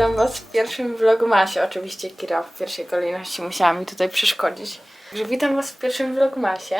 Witam Was w pierwszym vlogmasie. Oczywiście Kira w pierwszej kolejności musiała mi tutaj przeszkodzić. Także witam Was w pierwszym vlogmasie.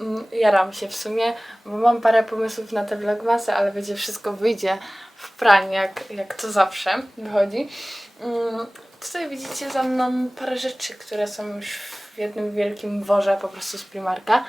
Mm, Jaram się w sumie, bo mam parę pomysłów na te vlogmasy, ale będzie wszystko wyjdzie w praniu, jak, jak to zawsze wychodzi. Mm, Tutaj widzicie za mną parę rzeczy, które są już w jednym wielkim worze po prostu z Primarka.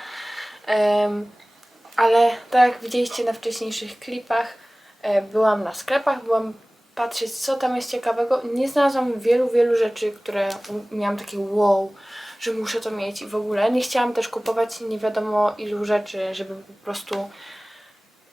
Ale tak jak widzieliście na wcześniejszych klipach, e, byłam na sklepach, byłam patrzeć, co tam jest ciekawego. Nie znalazłam wielu, wielu rzeczy, które miałam takie wow, że muszę to mieć i w ogóle. Nie chciałam też kupować nie wiadomo ilu rzeczy, żeby po prostu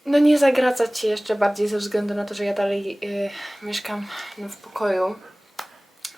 no nie zagracać się jeszcze bardziej ze względu na to, że ja dalej y, mieszkam no, w pokoju,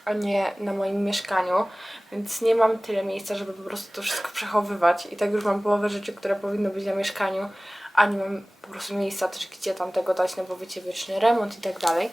a nie na moim mieszkaniu, więc nie mam tyle miejsca, żeby po prostu to wszystko przechowywać. I tak już mam połowę rzeczy, które powinny być na mieszkaniu, a nie mam po prostu miejsca też, gdzie tam tego dać, no bo wiecie, wieczny remont i tak dalej.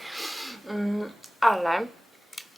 Mm, ale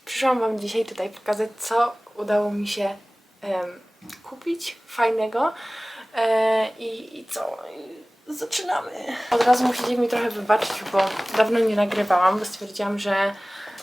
przyszłam Wam dzisiaj tutaj pokazać, co udało mi się em, kupić fajnego e, i, i co. Zaczynamy. Od razu musicie mi trochę wybaczyć, bo dawno nie nagrywałam, bo stwierdziłam, że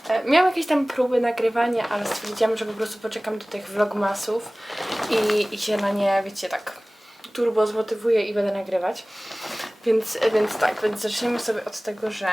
e, miałam jakieś tam próby nagrywania, ale stwierdziłam, że po prostu poczekam do tych vlogmasów i, i się na nie, wiecie, tak turbo zmotywuję i będę nagrywać. Więc, więc tak, więc zaczniemy sobie od tego, że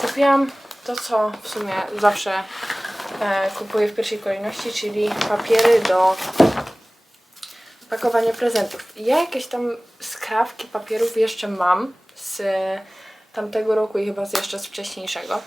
kupiłam to, co w sumie zawsze e, kupuję w pierwszej kolejności, czyli papiery do pakowania prezentów. Ja jakieś tam skrawki papierów jeszcze mam z tamtego roku i chyba z jeszcze z wcześniejszego,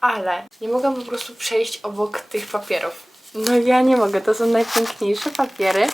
ale nie mogę po prostu przejść obok tych papierów. No ja nie mogę, to są najpiękniejsze papiery,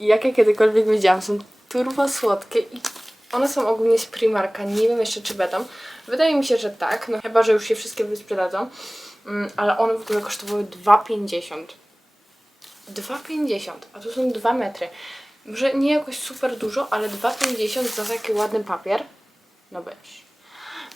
jakie kiedykolwiek widziałam. Są turbo słodkie i one są ogólnie z Primarka, nie wiem jeszcze czy będą. Wydaje mi się, że tak, no chyba, że już się wszystkie wysprzedadzą. Mm, ale one w ogóle kosztowały 2,50. 2,50, a tu są 2 metry. Może nie jakoś super dużo, ale 2,50 za taki ładny papier. No być.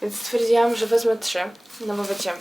Więc stwierdziłam, że wezmę 3. No bo wiecie,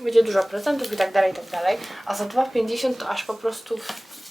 będzie dużo prezentów i tak dalej, i tak dalej. A za 2,50 to aż po prostu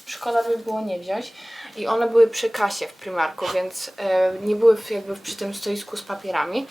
szkoda by było nie wziąć. I one były przy kasie w Primarku, więc e, nie były w- jakby przy tym stoisku z papierami.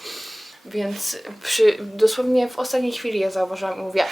Więc przy, dosłownie w ostatniej chwili je zauważyłam i mówię,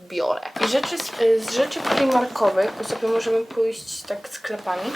biorę. I rzeczy z, y, z rzeczy primarkowych, to sobie możemy pójść tak sklepami.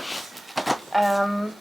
Em,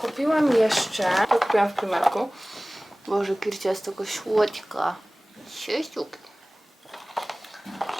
kupiłam jeszcze, to kupiłam w Primarku. Boże, Kircia jest taka słodka. Sieściuk.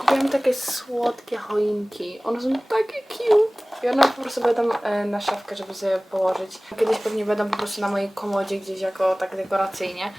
Kupiłam takie słodkie choinki. One są takie cute. I one po prostu będą e, na szafkę, żeby sobie położyć. Kiedyś pewnie będą po prostu na mojej komodzie gdzieś jako tak dekoracyjnie.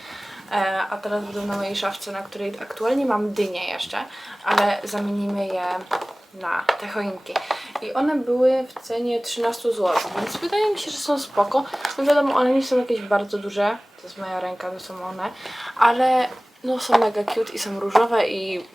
E, a teraz będą na mojej szafce, na której aktualnie mam dynię jeszcze, ale zamienimy je na te choinki. I one były w cenie 13 zł, więc wydaje mi się, że są spoko. No wiadomo, one nie są jakieś bardzo duże, to jest moja ręka, to są one, ale no są mega cute i są różowe i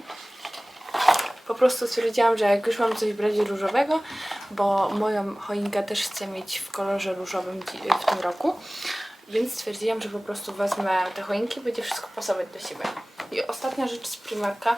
po prostu stwierdziłam, że jak już mam coś bardziej różowego, bo moją choinkę też chcę mieć w kolorze różowym w tym roku, więc stwierdziłam, że po prostu wezmę te choinki, będzie wszystko pasować do siebie. I ostatnia rzecz z Primarka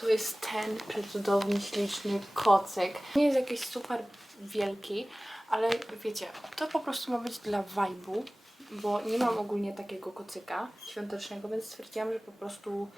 to jest ten przecudowny, śliczny kocyk. Nie jest jakiś super wielki, ale wiecie, to po prostu ma być dla vibe'u, bo nie mam ogólnie takiego kocyka świątecznego, więc stwierdziłam, że po prostu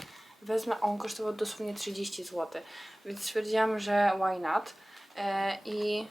wezmę, on kosztował dosłownie 30 zł, więc stwierdziłam, że why not. E, I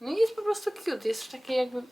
no jest po prostu cute, jest w takiej jakby,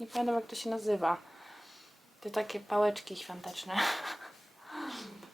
nie pamiętam jak to się nazywa, te takie pałeczki świąteczne.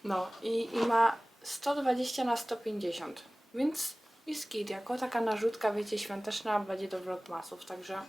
No i, i ma 120 na 150, więc jest kit, jako taka narzutka, wiecie, świąteczna będzie do vlogmasów, także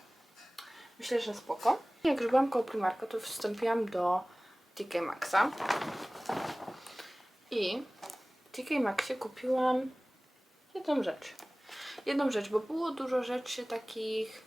myślę, że spoko. Jak już byłam koło Primarka, to wstąpiłam do TK Maxa i w TK Maxie kupiłam jedną rzecz. Jedną rzecz, bo było dużo rzeczy takich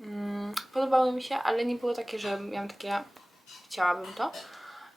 mm, podobały mi się, ale nie było takie, że miałam takie chciałabym to.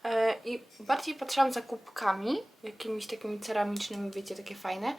E, I bardziej patrzyłam za kubkami, jakimiś takimi ceramicznymi, wiecie, takie fajne,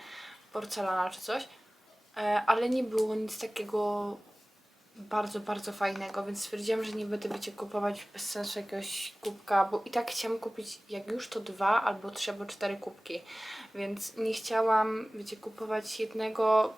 porcelana czy coś, E, ale nie było nic takiego bardzo, bardzo fajnego, więc stwierdziłam, że nie będę, wiecie, kupować bez sensu jakiegoś kubka, bo i tak chciałam kupić, jak już to dwa albo trzy albo cztery kubki, więc nie chciałam, wiecie, kupować jednego,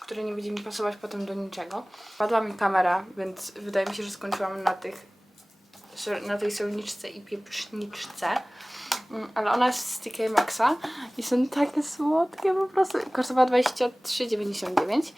które nie będzie mi pasować potem do niczego. Padła mi kamera, więc wydaje mi się, że skończyłam na tych na tej solniczce i pieprzniczce. Mm, Ale ona jest z TK Maxa i są takie słodkie po prostu. Kosztowała 23,99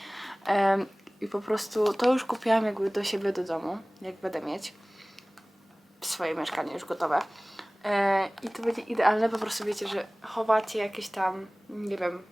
Em, i po prostu to już kupiłam jakby do siebie do domu, jak będę mieć swoje mieszkanie już gotowe. E, I to będzie idealne, po prostu wiecie, że chowacie jakieś tam, nie wiem,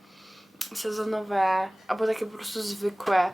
sezonowe, albo takie po prostu zwykłe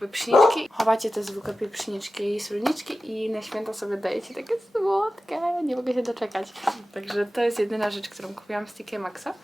pieprzniczki. Chowacie te zwykłe pieprzniczki i słoniczki i na święta sobie dajecie takie słodkie. Nie mogę się doczekać. Także to jest jedyna rzecz, którą kupiłam z TK Maxa.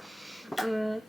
Mm.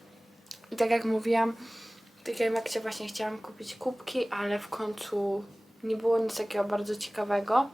I tak jak mówiłam, w TK Maxie właśnie chciałam kupić kubki, ale w końcu nie było nic takiego bardzo ciekawego.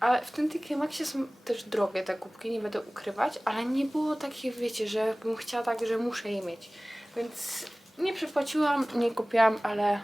Ale w tym TK Maxie są też drogie te kubki, nie będę ukrywać, ale nie było takich, wiecie, że bym chciała tak, że muszę je mieć. Więc nie przypłaciłam, nie kupiłam, ale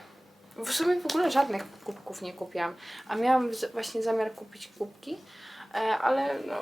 w sumie w ogóle żadnych kubków nie kupiłam. A miałam właśnie zamiar kupić kubki, e, ale no,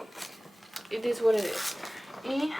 it is what it is. I,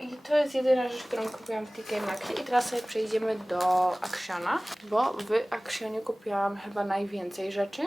I to jest jedyna rzecz, którą kupiłam w TK Maxie. I teraz sobie przejdziemy do Actiona, bo w Actionie kupiłam chyba najwięcej rzeczy.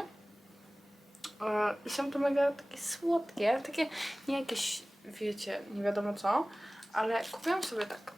E, I są to mega takie słodkie, takie nie jakieś, wiecie, nie wiadomo co, ale kupiłam sobie tak.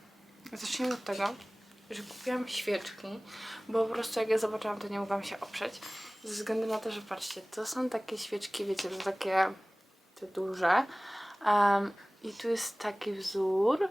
Zacznijmy od tego, że kupiłam świeczki, bo po prostu jak je zobaczyłam, to nie mogłam się oprzeć. Ze względu na to, że patrzcie, to są takie świeczki, wiecie, że takie te duże. Em, I tu jest taki wzór. Nie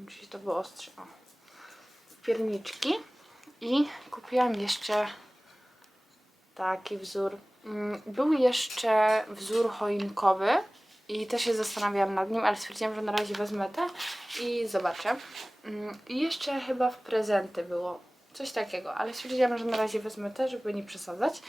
wiem, czy to było ostrze. O. Pierniczki. I kupiłam jeszcze taki wzór. Mm, Był jeszcze wzór choinkowy i też się zastanawiałam nad nim, ale stwierdziłam, że na razie wezmę te i zobaczę. Mm, I jeszcze chyba w prezenty było coś takiego, ale stwierdziłam, że na razie wezmę te, żeby nie przesadzać.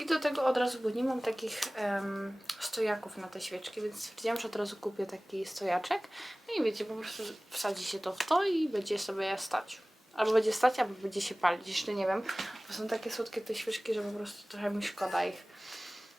I do tego od razu, bo nie mam takich em, stojaków na te świeczki, więc stwierdziłam, że od razu kupię taki stojaczek. No i wiecie, po prostu wsadzi się to w to i będzie sobie stać. Albo będzie stać, albo będzie się palić, jeszcze nie wiem. Bo są takie słodkie te świeczki, że po prostu trochę mi szkoda ich.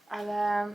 Ale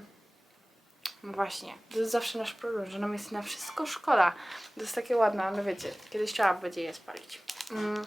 no właśnie, to jest zawsze nasz problem, że nam jest na wszystko szkoda. To jest takie ładne, ale wiecie, kiedyś trzeba będzie je spalić. Mm,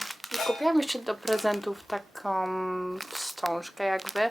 kupiłam jeszcze do prezentów taką wstążkę jakby.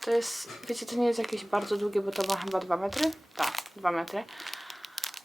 To jest, wiecie, to nie jest jakieś bardzo długie, bo to ma chyba 2 metry. Tak, 2 metry.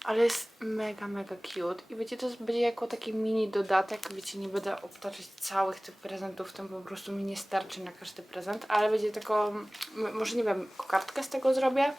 Ale jest mega, mega cute. I wiecie, to będzie jako taki mini dodatek. Wiecie, nie będę obtaczać całych tych prezentów, tym po prostu mi nie starczy na każdy prezent. Ale będzie taką, może nie wiem, kokardkę z tego zrobię.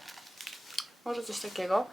Może coś takiego.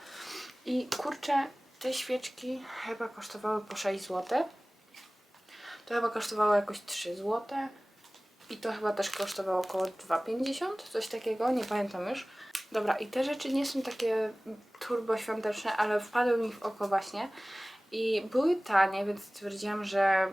I kurczę, te świeczki chyba kosztowały po 6 zł. To chyba kosztowało jakoś 3 zł. I to chyba też kosztowało około 2,50, coś takiego, nie pamiętam już. Dobra, i te rzeczy nie są takie turbo świąteczne, ale wpadły mi w oko właśnie. I były tanie, więc stwierdziłam, że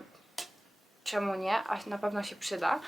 czemu nie, a na pewno się przyda.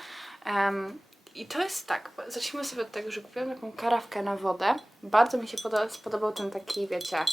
Em, I to jest tak, zacznijmy sobie od tego, że kupiłam taką karawkę na wodę. Bardzo mi się spodobał ten taki, wiecie,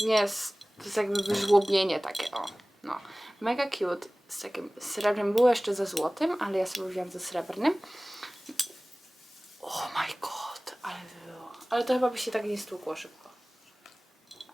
nie jest, to jest jakby wyżłobienie takie, o, no. Mega cute, z takim srebrem, było jeszcze ze złotym, ale ja sobie wziąłam ze srebrnym. Oh my god, ale było. Ale to chyba by się tak nie stłukło szybko.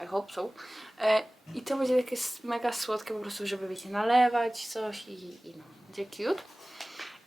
I hope so. E, I to będzie takie mega słodkie po prostu, żeby wiecie, nalewać coś i, i no, będzie cute.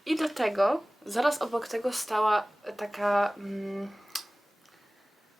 I do tego, zaraz obok tego stała taka mm,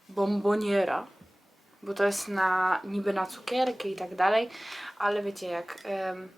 bomboniera, bo to jest na niby na cukierki i tak dalej, ale wiecie jak... em,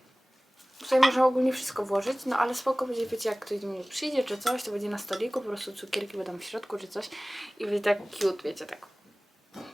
Tutaj można ogólnie wszystko włożyć, no ale spoko będzie, wiecie, jak ktoś do mnie przyjdzie czy coś, to będzie na stoliku, po prostu cukierki będą w środku czy coś i będzie tak cute, wiecie, tak.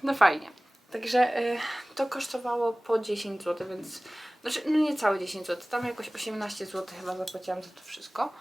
No fajnie. Także y, to kosztowało po 10 zł, więc, znaczy, no nie całe 10 zł, tam jakoś 18 zł chyba zapłaciłam za to wszystko.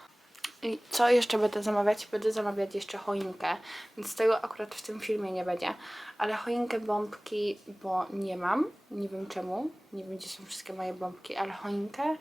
I co jeszcze będę zamawiać? Będę zamawiać jeszcze choinkę, więc tego akurat w tym filmie nie będzie. Ale choinkę, bombki, bo nie mam. Nie wiem czemu. Nie wiem, gdzie są wszystkie moje bombki, ale choinkę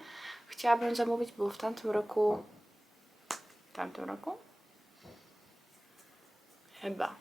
chciałabym zamówić, bo w tamtym roku... W tamtym roku? Chyba.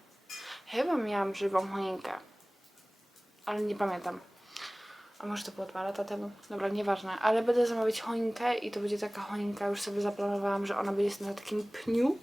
Chyba miałam żywą choinkę. Ale nie pamiętam. A może to było dwa lata temu? Dobra, nieważne. Ale będę zamawiać choinkę i to będzie taka choinka, już sobie zaplanowałam, że ona będzie na takim pniu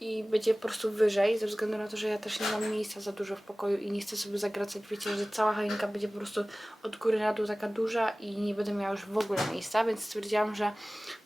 i będzie po prostu wyżej, ze względu na to, że ja też nie mam miejsca za dużo w pokoju i nie chcę sobie zagracać, wiecie, że cała choinka będzie po prostu od góry na dół taka duża i nie będę miała już w ogóle miejsca, więc stwierdziłam, że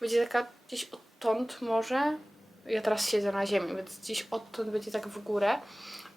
będzie taka gdzieś odtąd może, ja teraz siedzę na ziemi, więc gdzieś odtąd będzie tak w górę,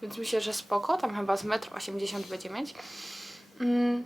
więc myślę, że spoko, tam chyba z 1,80 m będzie mieć. Mm,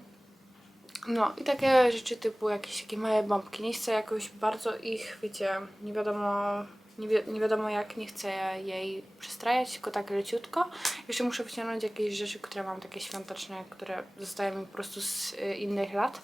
No i takie rzeczy typu jakieś takie małe bombki. Nie chcę jakoś bardzo ich, wiecie, nie wiadomo, nie, wi- nie wiadomo jak, nie chcę jej przystrajać, tylko tak leciutko. Jeszcze muszę wyciągnąć jakieś rzeczy, które mam takie świąteczne, które zostają mi po prostu z y, innych lat.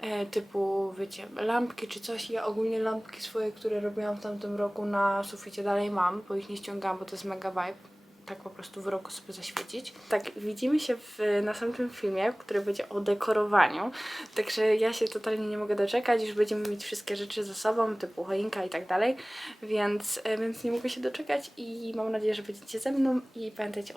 E, typu, wiecie, lampki czy coś. Ja ogólnie lampki swoje, które robiłam w tamtym roku na suficie dalej mam, bo ich nie ściągałam, bo to jest mega vibe. Tak po prostu w roku sobie zaświecić. Tak, widzimy się w następnym filmie, który będzie o dekorowaniu. Także ja się totalnie nie mogę doczekać, już będziemy mieć wszystkie rzeczy ze sobą, typu choinka i tak dalej. Więc, e, więc nie mogę się doczekać i mam nadzieję, że będziecie ze mną. I pamiętajcie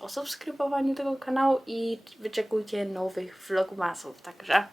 o subskrybowaniu tego kanału i wyczekujcie nowych vlogmasów. Także